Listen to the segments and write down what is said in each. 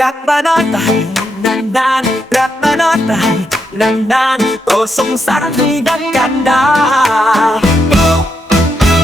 รักมานานแต่ให้นานนานรักมานานแต่ให้นานนานโตสงสารที่ดักกันดา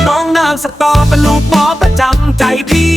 น้องนางสตอเป็นลูกหมอประจำใจพี่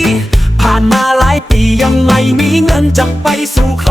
ผ่านมาหลายปียังไม่มีเงินจะไปสู่เขา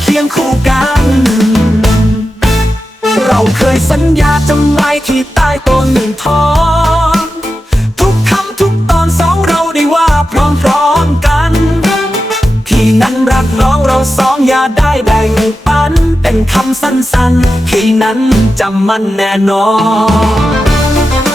เคียงคู่กัน เราเคยสัญญาจะไม่ที่ใต้ต้นทองทุกคำทุกตอนสองเราได้ว่าพร้อมๆกัน ที่นั้นรักน้องเราสองอย่าได้แบ่งปัน เป็นคำสั้นๆ ที่นั้นจำมันแน่นอน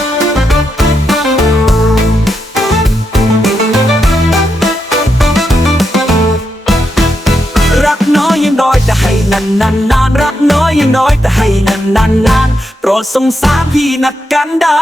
น้อยแต่ให้นานนานนานโปรดสงสารพี่นักกันดา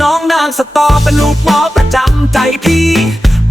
น้องนางสตอเป็นลูกหมอประจำใจพี่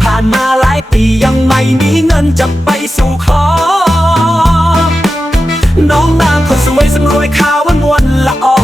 ผ่านมาหลายปียังไม่มีเงินจะไปสู่ขอ น้องนางคนสวยสำรวยขาววันวนละออ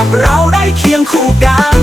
กับเราได้เคียงคู่กัน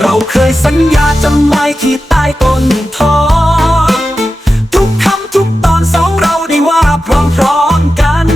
เราเคยสัญญาจะไม่ที่ใต้ต้นทองทุกคำทุกตอนสองเราได้ว่าพร้อมๆกัน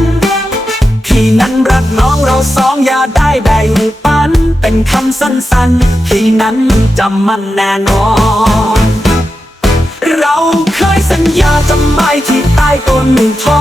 ที่นั้นรักน้องเราสองอย่าได้แบ่งปัน เป็นคำสั้นๆที่นั้นจำมันแน่นอนเราเคยสัญญาจะไม่ที่ใต้ต้นทอ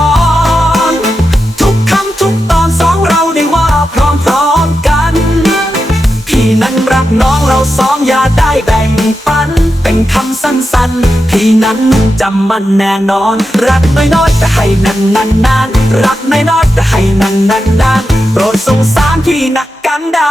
น้องเราสองอย่าได้แบ่งปัน เป็นคำสั้นๆ พี่นั้นจำมันแน่นอน รักน้อยๆแต่ให้นานนานนานรักน้อยๆแต่ให้นานนานนานโปรดสงสารพี่นักกันดา